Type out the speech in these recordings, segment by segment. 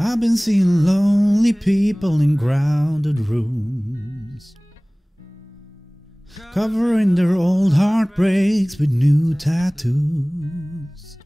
I've been seeing lonely people in crowded rooms, covering their old heartbreaks with new tattoos.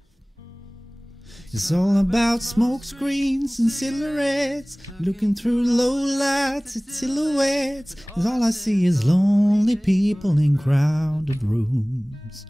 It's all about smoke screens and silhouettes, looking through low lights at silhouettes. All I see is lonely people in crowded rooms.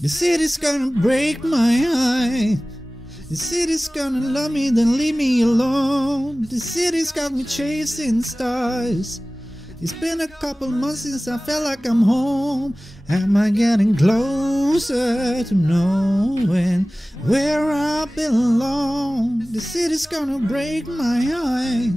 The city's gonna break my eye. The city's gonna love me, then leave me alone. The city's got me chasing stars. It's been a couple months since I felt like I'm home. Am I getting closer to knowing where I belong? The city's gonna break my heart.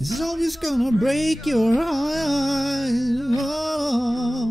It's always gonna break your heart. Oh.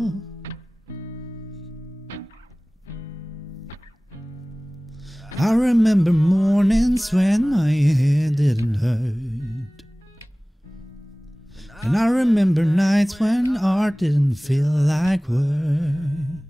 I remember mornings when my head didn't hurt. And I remember nights when art didn't feel like work.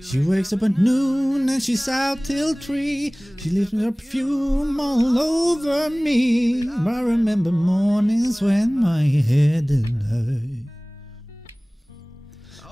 She wakes up at noon and she's out till three. She leaves her perfume all over me. I remember mornings when my head didn't hurt.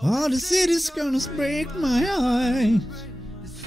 Oh, the city's gonna break my heart.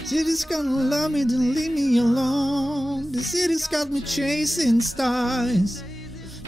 City's gonna love me, then leave me alone. The city's got me chasing stars.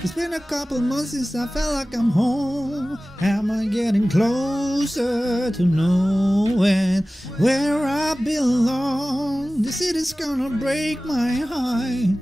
It's been a couple months since I felt like I'm home. Am I getting closer to knowing where I belong? The city's gonna break my heart.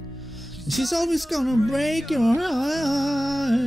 She's always gonna break your heart.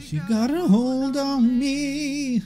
She got a hold on me.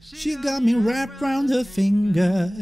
She got me wrapped round her finger.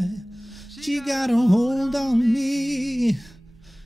She got a hold on me.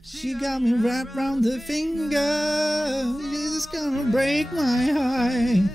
She got me wrapped round her finger. She's gonna break my heart.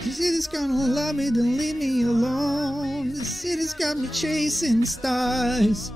She said gonna love me, then leave me alone. The city's got me chasing stars.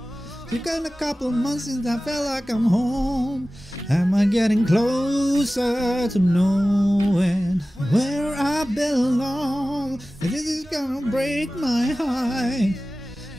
It's been a couple months since I felt like I'm home. Am I getting closer to knowing where I belong? This is gonna break my heart.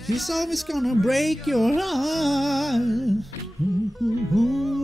She's always gonna break your heart. Oh,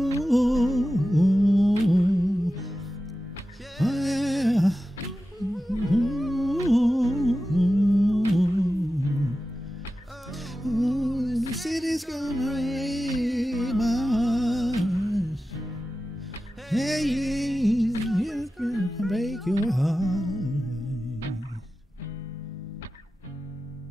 Hey, it's gonna break your heart.